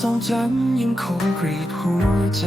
ทรงจำยังคงกรีดหัวใจ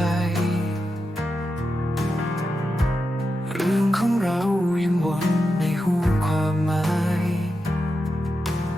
เรื่องของเรายังวนในหูความหมาย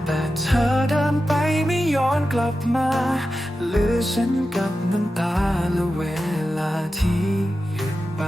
แต่เธอเดินไปไม่ย้อนกลับมาเหลือฉันกับน้ำตาและเวลาที่หยุดไป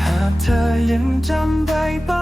หากเธอยังจำได้บ้าง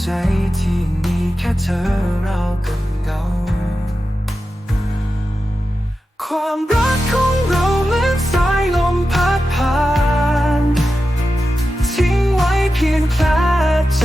ใจที่มีแค่เธอเรากับเงาความรักของเราเหมือนสายลมพัดผ่าน ทิ้งไว้เพียงแค่ใจ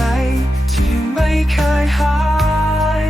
ที่ไม่เคยหาย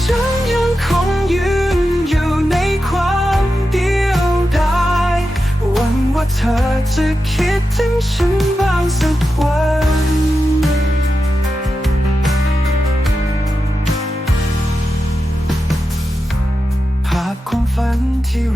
ฉันยังคงยืนอยู่ในความเดียวดายหวังว่าเธอจะคิดถึงฉันบ้าง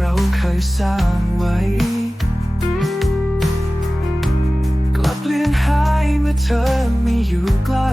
เราเคยสร้างไว้ กลับเลือนหายเมื่อเธอไม่อยู่ใกล้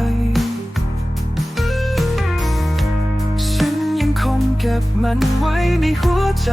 ฉันยังคงเก็บมันไว้ในหัวใจ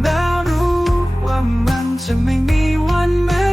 แม้รู้ว่ามันจะไม่มีวันเมื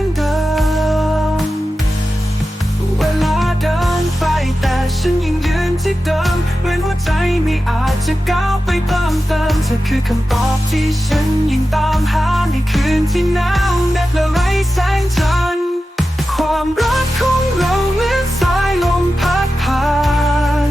คือคำตอบที่ฉันยังตามหาในคืนที่หนาวเหน็บและไร้แสงจันทร์ความรักของเราเหมือนสายลมพัดผ่าน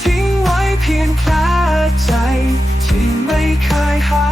ทิ้งไว้เพียงแค่ใจ ที่ไม่เคยหา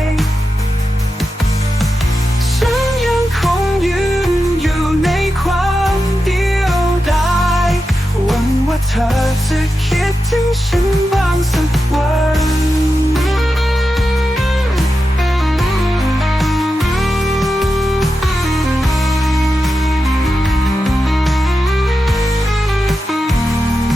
ย ฉันยังคงยืนอยู่ในความเดียวดายหวังว่าเธอจะคิดถึงฉัน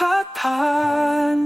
พัดผ่าน